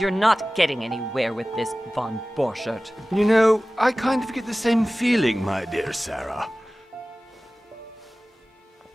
You're not getting anywhere with this, von Borchert. You know, I kind of get the same feeling, my dear Sarah.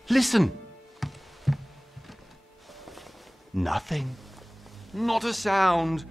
Listen. Nothing. Not a sound.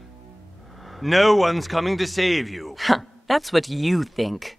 No one's coming to save you. That's what you think.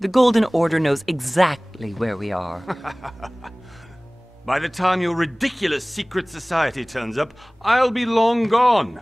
The Golden Order knows exactly where we are. By the time your ridiculous secret society turns up, I'll be long gone.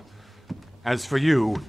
As for you,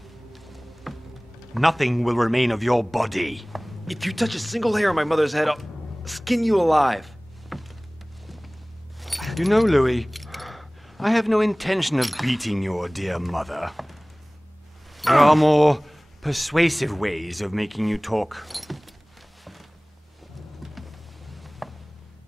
nothing will remain of your body. If you touch a single hair on my mother's head, I'll skin you alive. You know, Louis, I have no intention of beating your dear mother. There are more persuasive ways of making you talk.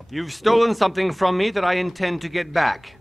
You've stolen something from me that I intend to get back.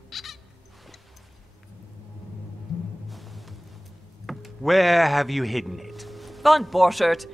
Where have you hidden it? von Borchert,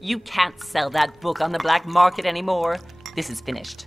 you can't sell that book on the black market anymore. This is finished.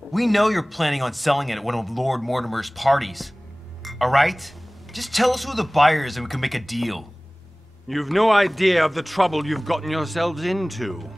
We know you're planning on selling it at one of Lord Mortimer's parties. All right? Just tell us who the buyer is and we can make a deal. You've no idea of the trouble you've gotten yourselves into.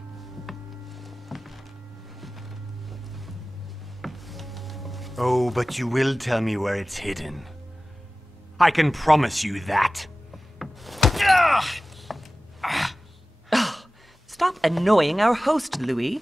Oh, but you will tell me where it's hidden. I can promise you that. Stop annoying our host, Louis.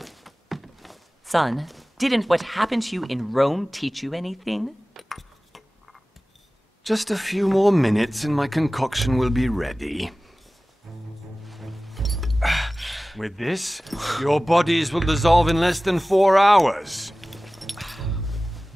Son, didn't what happened to you in Rome teach you anything? Just a few more minutes and my concoction will be ready. With this, your bodies will dissolve in less than four hours.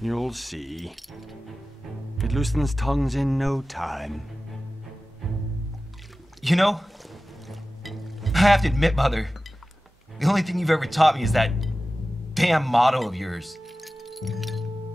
You'll see. It loosens tongues in no time. You know, I have to admit, Mother, the only thing you've ever taught me is that damn motto of yours.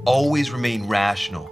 Always remain rational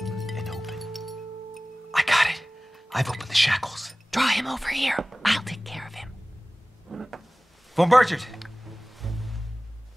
and open. I got it. I've opened the shackles. Draw him over here. I'll take care of him. Von Borchert!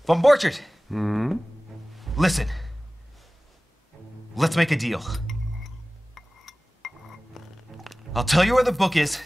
Von Borchert! Hmm? Listen. Let's make a deal. I'll tell you where the book is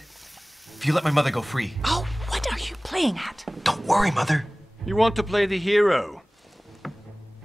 if you let my mother go free. Oh, what are you playing at? Don't worry, Mother. You want to play the hero.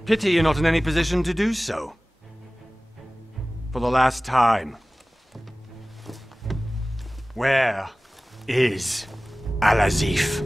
Pity you're not in any position to do so. For the last time. Where is Al-Azif?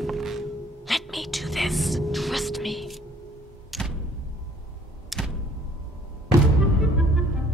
Let me do this. Trust me.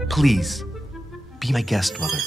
Please, be my guest, Mother.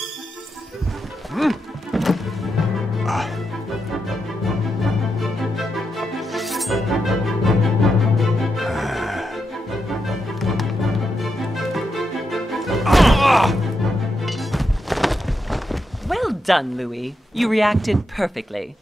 Well done, Louis. You reacted perfectly.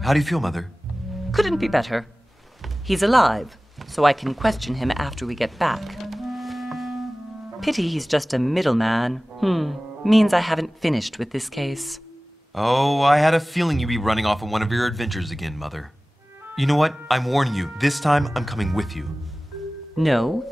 How do you feel, Mother? Couldn't be better. He's alive, so I can question him after we get back. Pity he's just a middleman. Hmm. Means I haven't finished with this case. Oh, I had a feeling you'd be running off on one of your adventures again, Mother. You know what? I'm warning you. This time, I'm coming with you. No.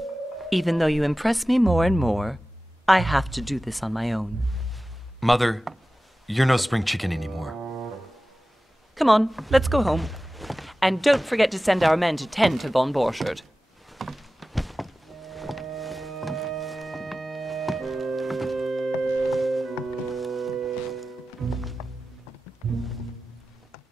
Even though you impress me more and more, I have to do this on my own. Mother, you're no spring chicken anymore. Come on, let's go home. And don't forget to send our men to tend to von Borchert.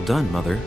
Well done, Mother.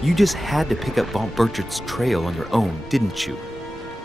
You just had to pick up Von Borchert's trail on your own, didn't you?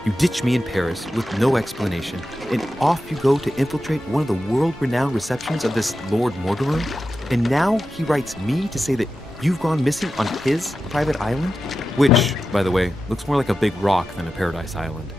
You ditch me in Paris with no explanation, and off you go to infiltrate one of the world renowned receptions of this Lord Mortimer? And now he writes me to say that you've gone missing on his private island? Which, by the way, looks more like a big rock than a paradise island.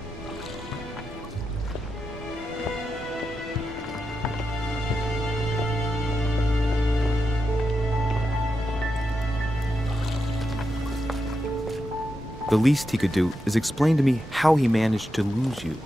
The least he could do is explain to me how he managed to lose you.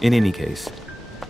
In any case,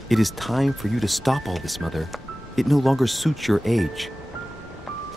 it is time for you to stop all this, Mother. It no longer suits your age.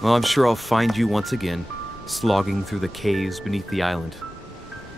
Well, I'm sure I'll find you once again, slogging through the caves beneath the island,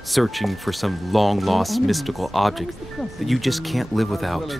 searching for some long lost mystical object that you just can't live without.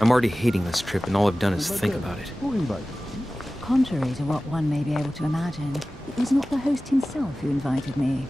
I'm already hating this trip, and all I've done is think about it. Contrary to what one may be able to imagine, it was not the host himself who invited me.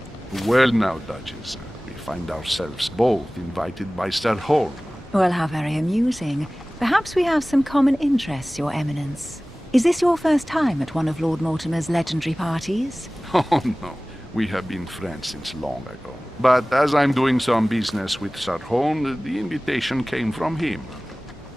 Well now, Duchess, we find ourselves both invited by Sir Holm. Well, how very amusing. Perhaps we have some common interests, Your Eminence. Is this your first time at one of Lord Mortimer's legendary parties? Oh no, we have been friends since long ago. But as I'm doing some business with Sir Holm, the invitation came from him.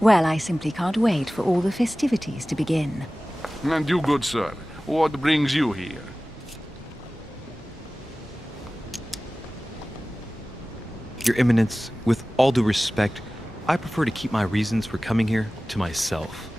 Well, I simply can't wait for all the festivities to begin. And you, good sir, what brings you here? Your Eminence, with all due respect, I prefer to keep my reasons for coming here to myself.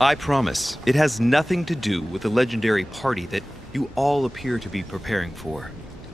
I promise, it has nothing to do with the legendary party that you all appear to be preparing for.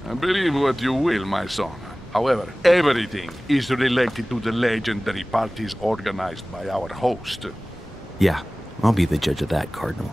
I Believe what you will, my son. However, everything is related to the legendary parties organized by our host. Yeah, I'll be the judge of that, Cardinal.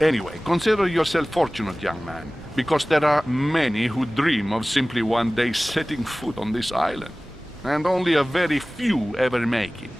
Anyway, consider yourself fortunate, young man, because there are many who dream of simply one day setting foot on this island, and only a very few ever make it.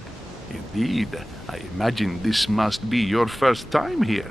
Indeed, I imagine this must be your first time here.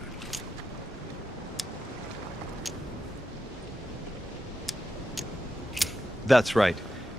That's right.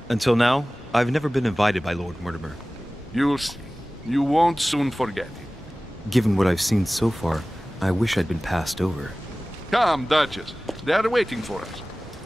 Until now, I've never been invited by Lord Mortimer. You'll see. You won't soon forget it. Given what I've seen so far, I wish I'd been passed over. Come, Duchess. They are waiting for us.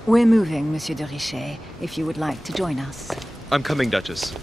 We're moving, Monsieur de Richet, if you would like to join us. I'm coming, Duchess.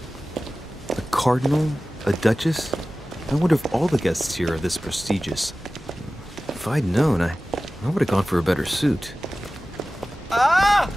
A cardinal? A duchess? I wonder if all the guests here are this prestigious. If I'd known, I, I would have gone for a better suit. Ah!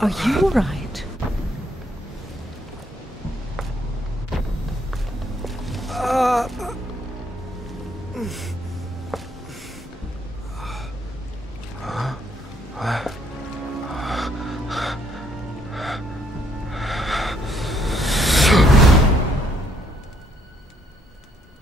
Are you all right?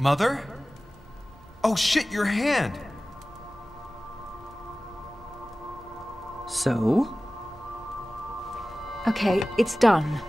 Mother? Oh shit, your hand! So? Okay, it's done.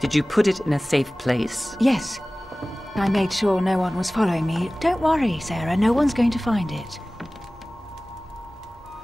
Did you put it in a safe place? Yes. I made sure no one was following me. Don't worry, Sarah, no one's going to find it.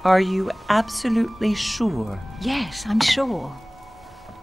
Are you absolutely sure? Yes, I'm sure.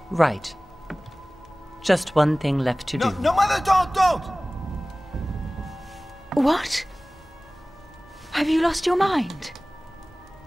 Right. Just one thing left to No, do. no, Mother, don't, don't! What? Have you lost your mind?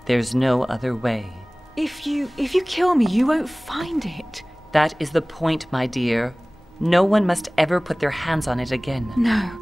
There's no other way. If you if you kill me, you won't find it. That is the point, my dear. No one must ever put their hands on it again. No.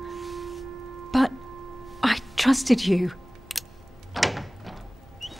But I trusted you.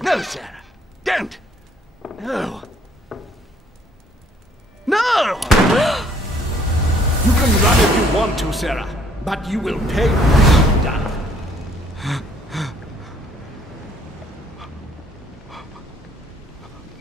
No, Sarah. Don't. No. No! you can run if you want to, Sarah, but you will pay the price you've done.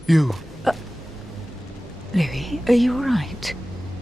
You. Uh, Louis, are you all right?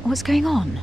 What's going on?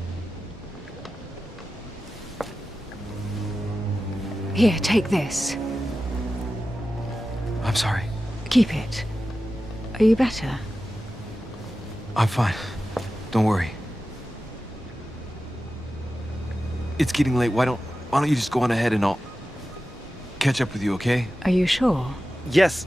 Here, take this. I'm sorry. Keep it. Are you better? I'm fine. Don't worry. It's getting late. Why don't why don't you just go on ahead and I'll catch up with you, okay? Are you sure? Yes.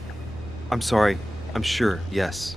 I'm sorry. I'm sure. Yes.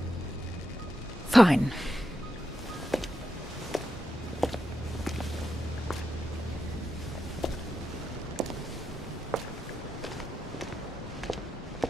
Fine.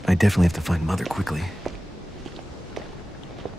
I I definitely have to find Mother quickly.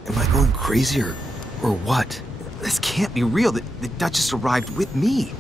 Am I going crazy or, or what? This can't be real. The, the Duchess arrived with me.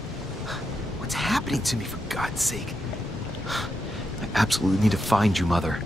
Happening to me, for God's sake? I absolutely need to find you, Mother.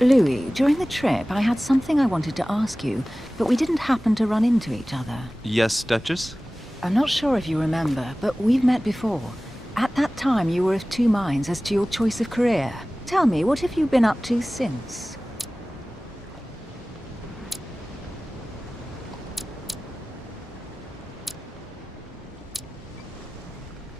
Louis, during the trip, I had something I wanted to ask you, but we didn't happen to run into each other. Yes, Duchess? I'm not sure if you remember, but we've met before. At that time, you were of two minds as to your choice of career. Tell me, what have you been up to since?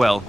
Well,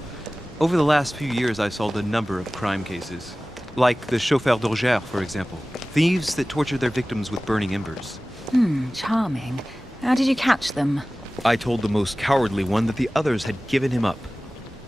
over the last few years, I solved a number of crime cases. Like the chauffeur d'Orgère, for example. Thieves that tortured their victims with burning embers. Hmm, charming. How did you catch them? I told the most cowardly one that the others had given him up.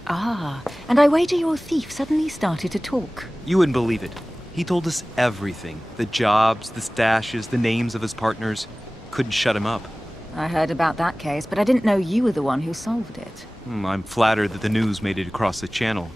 Ah, and I wager your thief suddenly started to talk. You wouldn't believe it. He told us everything the jobs, the stashes, the names of his partners. Couldn't shut him up. I heard about that case, but I didn't know you were the one who solved it. Hmm, I'm flattered that the news made it across the channel.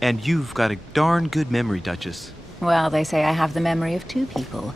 And you've got a darn good memory, Duchess. Well, they say I have the memory of two people.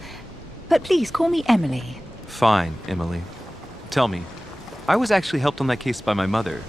But please call me Emily. Fine, Emily. Tell me, I was actually helped on that case by my mother.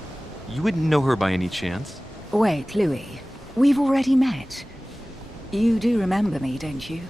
You wouldn't know her by any chance? Wait, Louis. We've already met. You do remember me, don't you?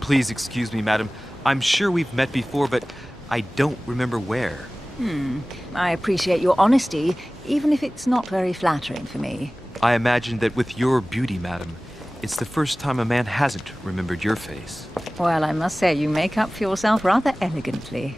Please excuse me, madam. I'm sure we've met before, but I don't remember where. Hmm. I appreciate your honesty, even if it's not very flattering for me. I imagine that with your beauty, madam, it's the first time a man hasn't remembered your face. Well, I must say you make up for yourself rather elegantly.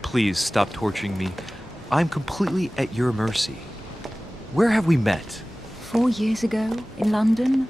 Please stop torturing me. I'm completely at your mercy. Where have we met? Four years ago, in London?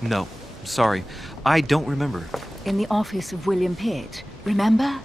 No, sorry. I don't remember. In the office of William Pitt. Remember?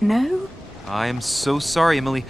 No? I am so sorry, Emily,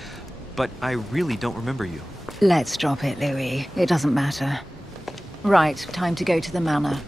but I really don't remember you. Let's drop it, Louis. It doesn't matter. Right, time to go to the manor.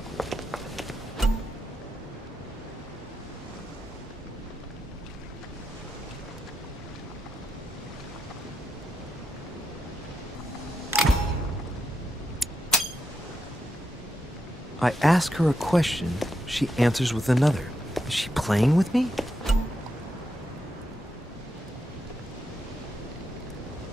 I ask her a question, she answers with another. Is she playing with me?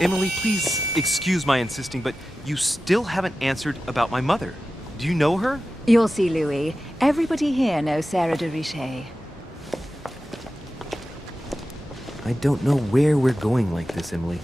Emily, please excuse my insisting, but you still haven't answered about my mother. Do you know her? You'll see, Louis. Everybody here knows Sarah de Richet. I don't know where we're going like this, Emily,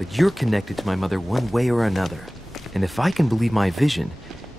but you're connected to my mother one way or another. And if I can believe my vision,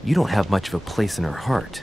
you don't have much of a place in her heart.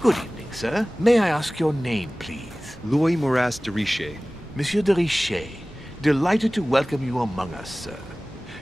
Good evening, sir. May I ask your name, please? Louis Moras de Richet. Monsieur de Richet. Delighted to welcome you among us, sir.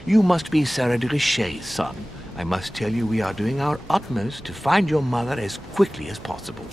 You must be Sarah de Richet's son. I must tell you we are doing our utmost to find your mother as quickly as possible.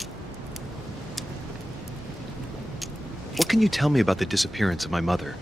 What can you tell me about the disappearance of my mother?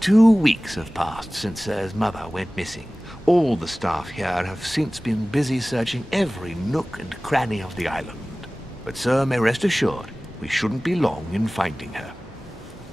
Two weeks have passed since Sir's mother went missing. All the staff here have since been busy searching every nook and cranny of the island. But, sir, may rest assured, we shouldn't be long in finding her.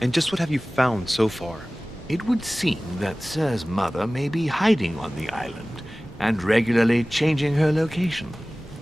And just what have you found so far? It would seem that Sir's mother may be hiding on the island and regularly changing her location.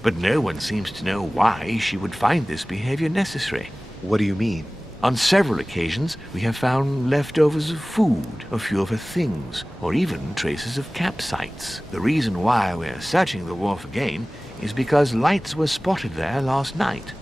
But no one seems to know why she would find this behavior necessary. What do you mean? On several occasions, we have found leftovers of food, a few of her things, or even traces of campsites. The reason why we're searching the wharf again is because lights were spotted there last night.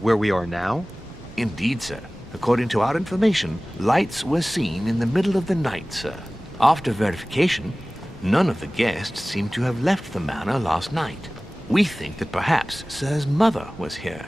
Where we are now? Indeed, sir. According to our information, lights were seen in the middle of the night, sir. After verification, none of the guests seem to have left the manor last night. We think that perhaps Sir's mother was here.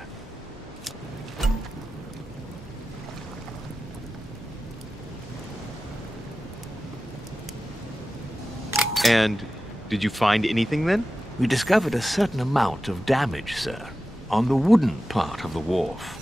And did you find anything then? We discovered a certain amount of damage, sir, on the wooden part of the wharf.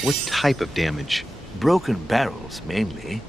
What type of damage? Broken barrels, mainly.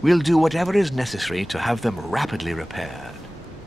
We'll do whatever is necessary to have them rapidly repaired.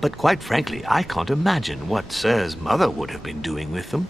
But quite frankly, I can't imagine what Sir's mother would have been doing with them.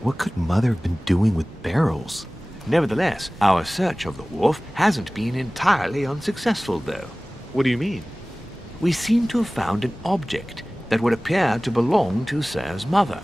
What could Mother have been doing with barrels? Nevertheless, our search of the wharf hasn't been entirely unsuccessful, though. What do you mean? We seem to have found an object that would appear to belong to Sir's mother.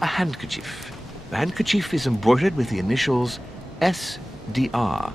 A handkerchief. The handkerchief is embroidered with the initials SDR.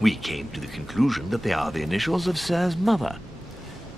We came to the conclusion that they are the initials of Sir's mother,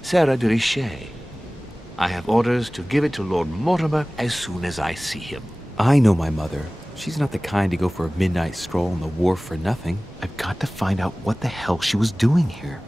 Sarah de Richet. I have orders to give it to Lord Mortimer as soon as I see him. I know my mother. She's not the kind to go for a midnight stroll on the wharf for nothing. I've got to find out what the hell she was doing here.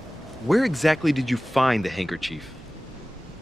Where exactly did you find the handkerchief?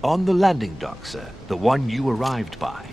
On the landing dock, sir. The one you arrived by.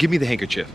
Give me the handkerchief.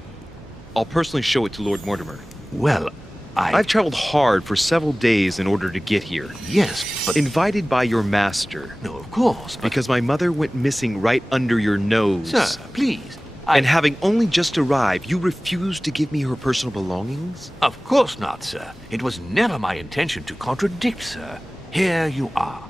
I'll personally show it to Lord Mortimer. Well, I... I've traveled hard for several days in order to get here. Yes, but... Invited by your master. No, of course, but... Because my mother went missing right under your nose. Sir, please. I... And having only just arrived, you refused to give me her personal belongings? Of course not, sir. It was never my intention to contradict, sir. Here you are.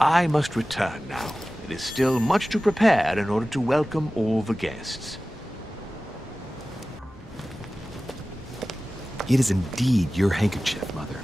I must return now. It is still much to prepare in order to welcome all the guests. It is indeed your handkerchief, Mother.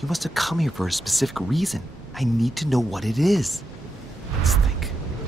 You must have come here for a specific reason. I need to know what it is. Let's think.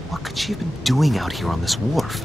What could she have been doing out here on this wharf?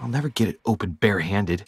I'll never get it open barehanded.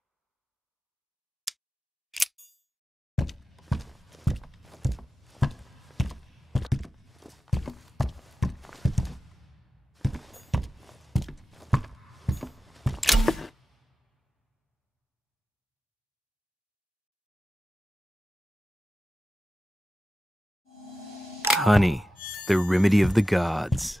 Honey, the remedy of the gods.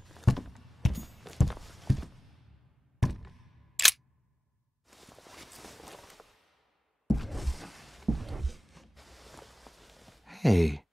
Hey,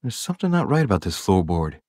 there's something not right about this floorboard.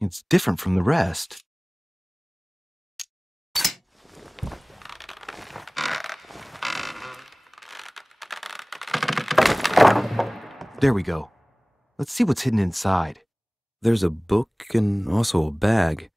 It's different from the rest. There we go. Let's see what's hidden inside. There's a book and also a bag.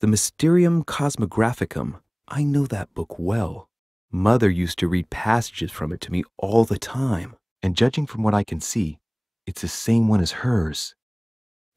The Mysterium Cosmographicum. I know that book well. Mother used to read passages from it to me all the time. And judging from what I can see, it's the same one as hers.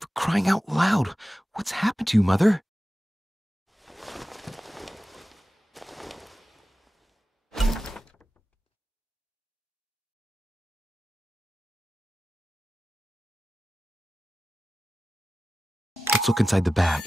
For crying out loud, what's happened to you, Mother? Let's look inside the bag.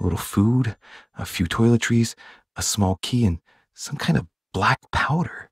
A little food, a few toiletries, a small key, and some kind of black powder.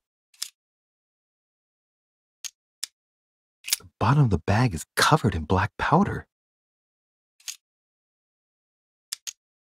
Bottom of the bag is covered in black powder.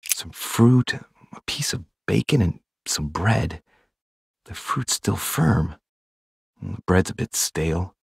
Some fruit, a piece of bacon, and some bread. The fruit's still firm. Mm, the bread's a bit stale.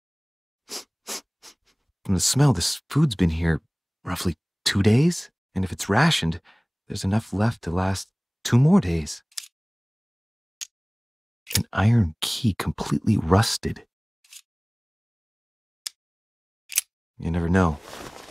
From the smell, this food's been here roughly two days, and if it's rationed, there's enough left to last two more days. An iron key completely rusted. You never know.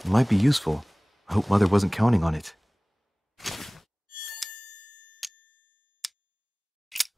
It might be useful. I hope Mother wasn't counting on it.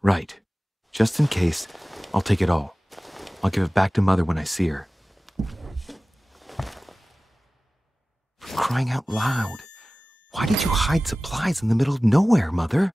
Right. Just in case, I'll take it all. I'll give it back to Mother when I see her. Crying out loud. Why did you hide supplies in the middle of nowhere, Mother?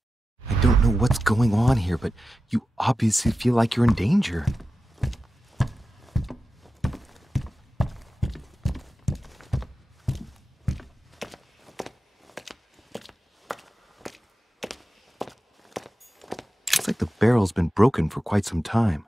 I don't know what's going on here, but you obviously feel like you're in danger. Barrel's been broken for quite some time.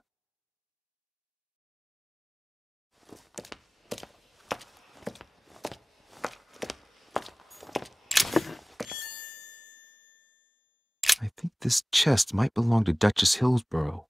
I think this chest might belong to Duchess Hillsborough.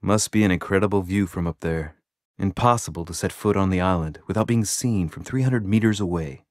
Must be an incredible view from up there. Impossible to set foot on the island without being seen from 300 meters away.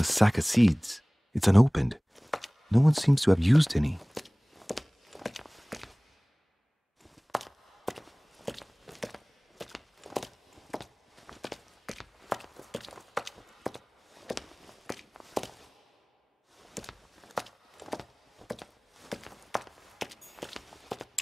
A sack of seeds. It's unopened. No one seems to have used any.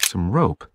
Some rope.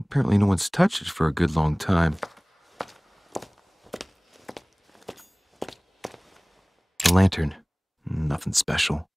Apparently, no one's touched it for a good long time. Lantern. Nothing special.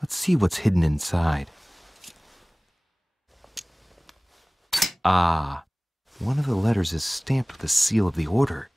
Let's see what's hidden inside. Ah, one of the letters is stamped with the seal of the order.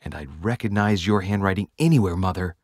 And I'd recognize your handwriting anywhere, Mother.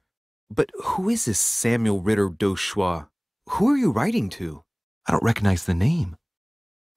But who is this Samuel Ritter d'Auchois? Who are you writing to? I don't recognize the name.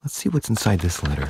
Let's see what's inside this letter.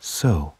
So,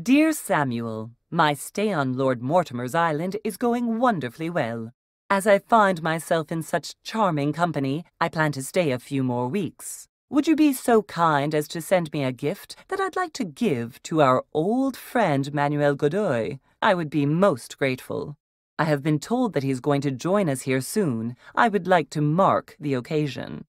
Dear Samuel, my stay on Lord Mortimer's island is going wonderfully well. As I find myself in such charming company, I plan to stay a few more weeks. Would you be so kind as to send me a gift that I'd like to give to our old friend Manuel Godoy? I would be most grateful. I have been told that he's going to join us here soon. I would like to mark the occasion.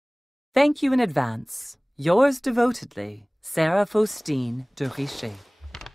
Thank you in advance. Yours devotedly, Sarah Faustine de Richet.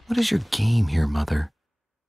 what is your game here, Mother?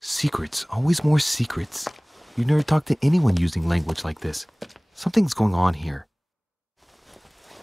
Secrets, always more secrets. You never talk to anyone using language like this. Something's going on here.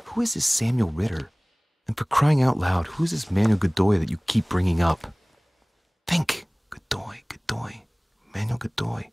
Who is this Samuel Ritter? And for crying out loud, who is this Manuel Godoy that you keep bringing up? Think! Godoy, Godoy, Manuel Godoy.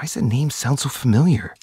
Why does that name sound so familiar?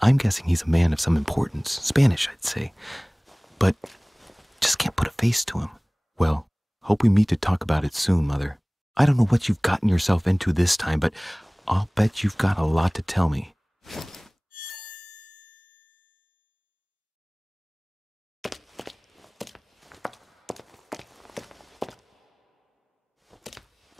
I'm guessing he's a man of some importance. Spanish, I'd say. But just can't put a face to him. Well, hope we meet to talk about it soon, Mother. I don't know what you've gotten yourself into this time, but I'll bet you've got a lot to tell me.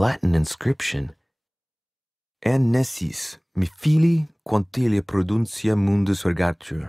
Latin inscription. An nescis, mi fili quantilla prudentia mundus vergatur.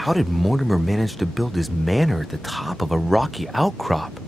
How did Mortimer manage to build his manor at the top of a rocky outcrop?